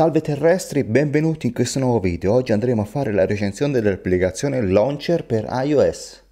Salve terrestri, benvenuti in questo nuovo video. Oggi andremo a fare la recensione dell'applicazione Launcher per iOS.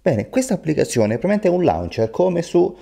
Bene, questa applicazione è praticamente un launcher come su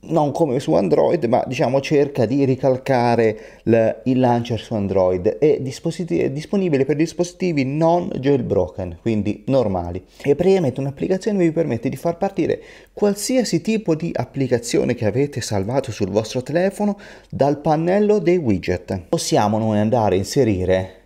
non come su Android, ma diciamo cerca di ricalcare il, il launcher su Android. È, è, disponibile per dispositivi non jailbroken, quindi normali. E praticamente un'applicazione vi permette di far partire qualsiasi tipo di applicazione che avete salvato sul vostro telefono dal pannello dei widget. Possiamo noi andare a inserire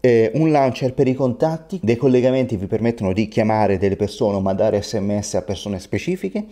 eh, un launcher per i contatti, dei collegamenti vi permettono di chiamare delle persone o mandare sms a persone specifiche,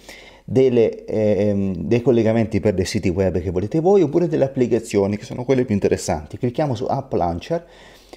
delle, eh, dei collegamenti per dei siti web che volete voi oppure delle applicazioni che sono quelle più interessanti. Clicchiamo su App Launcher,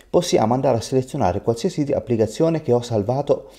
possiamo andare a selezionare qualsiasi applicazione che ho salvato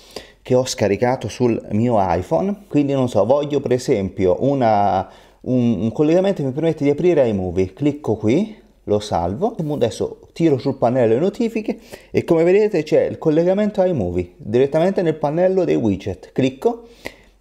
che ho scaricato sul mio iPhone. Quindi non so, voglio per esempio una, un, un collegamento che mi permette di aprire iMovie. Clicco qui, lo salvo, adesso tiro sul pannello le notifiche e come vedete c'è il collegamento iMovie direttamente nel pannello dei widget. Clicco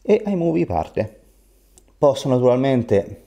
e iMovie parte. Posso naturalmente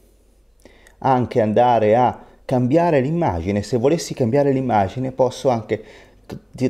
anche andare a cambiare l'immagine, se volessi cambiare l'immagine posso anche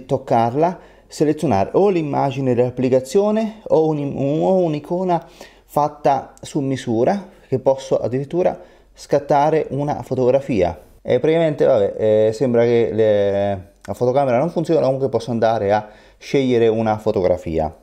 toccarla, selezionare o l'immagine dell'applicazione o, un'icona fatta su misura che posso addirittura scattare una fotografia e praticamente vabbè, eh, sembra che le, la fotocamera non funziona, comunque posso andare a scegliere una fotografia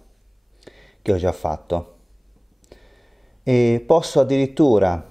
che ho già fatto. E posso addirittura,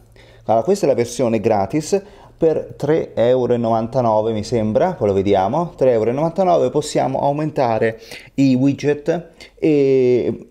allora questa è la versione gratis, per 3,99 euro mi sembra, poi lo vediamo, 3,99 euro possiamo aumentare i widget e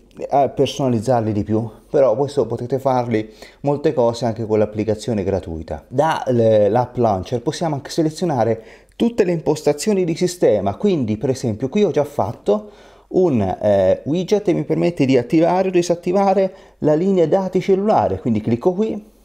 personalizzarli di più. Però questo potete farli molte cose anche con l'applicazione gratuita. Dall'app launcher possiamo anche selezionare tutte le impostazioni di sistema. Quindi per esempio qui ho già fatto un eh, widget che mi permette di attivare o disattivare la linea dati cellulare. Quindi clicco qui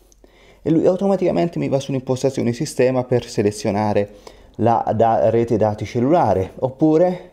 e lui automaticamente mi va sull'impostazione sistema per selezionare la da rete dati cellulare. Oppure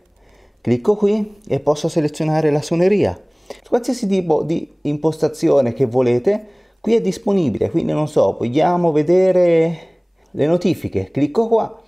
clicco qui e posso selezionare la suoneria. Qualsiasi tipo di impostazione che volete qui è disponibile, quindi non so, vogliamo vedere le notifiche, clicco qua,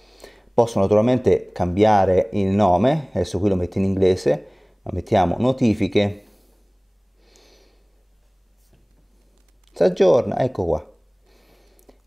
posso naturalmente cambiare il nome, adesso qui lo metto in inglese, ma mettiamo notifiche, si aggiorna, ecco qua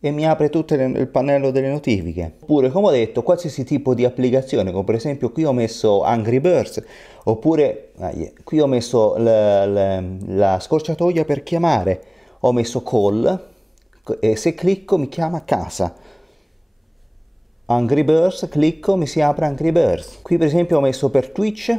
e mi apre tutto il pannello delle notifiche. Oppure, come ho detto, qualsiasi tipo di applicazione, come per esempio qui ho messo Angry Birds, oppure ah, yeah, qui ho messo la, la, la scorciatoia per chiamare, ho messo call e se clicco mi chiama casa. Angry Birds, clicco, mi si apre Angry Birds. Qui per esempio ho messo per Twitch,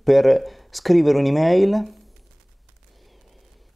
per scrivere un'email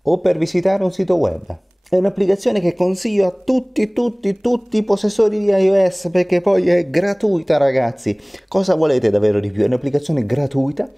o per visitare un sito web. È un'applicazione che consiglio a tutti, tutti, tutti i possessori di iOS perché poi è gratuita ragazzi. Cosa volete davvero di più? È un'applicazione gratuita.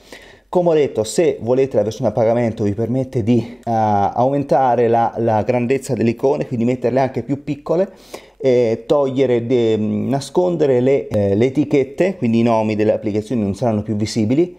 Come ho detto, se volete la versione a pagamento vi permette di uh, aumentare la, la, grandezza delle icone, quindi metterle anche più piccole, eh, togliere, de, nascondere le, eh, le etichette, quindi i nomi delle applicazioni non saranno più visibili,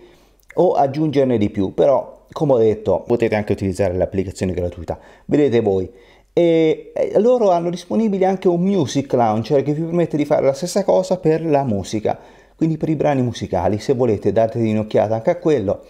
o aggiungerne di più. Però, come ho detto, potete anche utilizzare l'applicazione gratuita. Vedete voi e loro hanno disponibile anche un music launcher che vi permette di fare la stessa cosa per la musica. Quindi per i brani musicali se volete date un'occhiata anche a quello.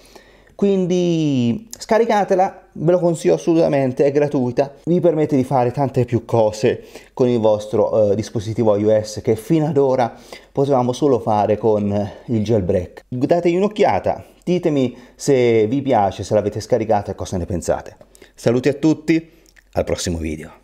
Quindi scaricatela ve lo consiglio assolutamente è gratuita. Vi permette di fare tante più cose con il vostro uh, dispositivo iOS che fino ad ora potevamo solo fare con il jailbreak. Dategli un'occhiata ditemi se vi piace se l'avete scaricata e cosa ne pensate. Saluti a tutti al prossimo video.